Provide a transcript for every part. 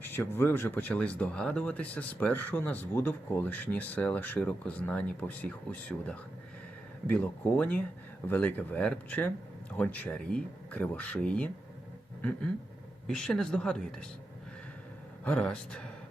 щоб ви вже почали здогадуватися, спершу назву довколишні села, широко знані по всіх усюдах: Білоконі, Велике Вербче, Гончарі, Кривошиї. М-м. І ще не здогадуєтесь. Гаразд.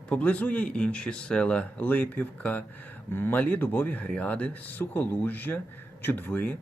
Поблизу є й інші села Липівка, Малі Дубові Гряди, Сухолужжя, Чудви.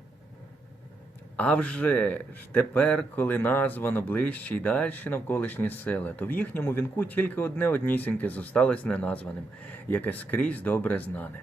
А вже ж тепер, коли названо ближче й далі навколишні села, то в їхньому вінку тільки одне однісіньке зосталось неназваним, яке скрізь добре знане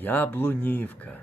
Яблунівка.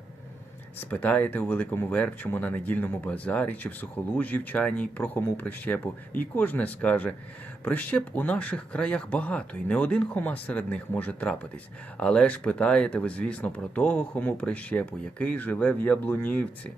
Спитаєте у Великому Вербчому на недільному базарі чи в сухолужжі в чайній про хому прищепу, і кожне скаже прищеп у наших краях багато, і не один хома серед них може трапитись. Але ж питаєте ви, звісно, про того хому прищепу, який живе в Яблунівці.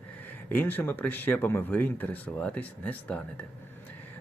Іншими прищепами ви інтересуватись не станете.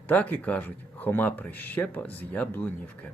Так і кажуть, хома прищепа з Яблунівки.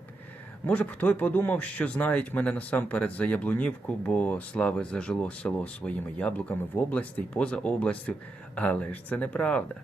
Може б хто й подумав, що знають мене насамперед за Яблунівку, бо слави зажило село своїми яблуками в області й поза областю, але ж це неправда.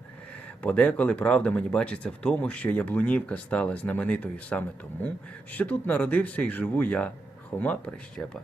Подеколи правда мені бачиться в тому, що Яблунівка стала знаменитою саме тому, що тут народився і живу я, Хома Прищепа.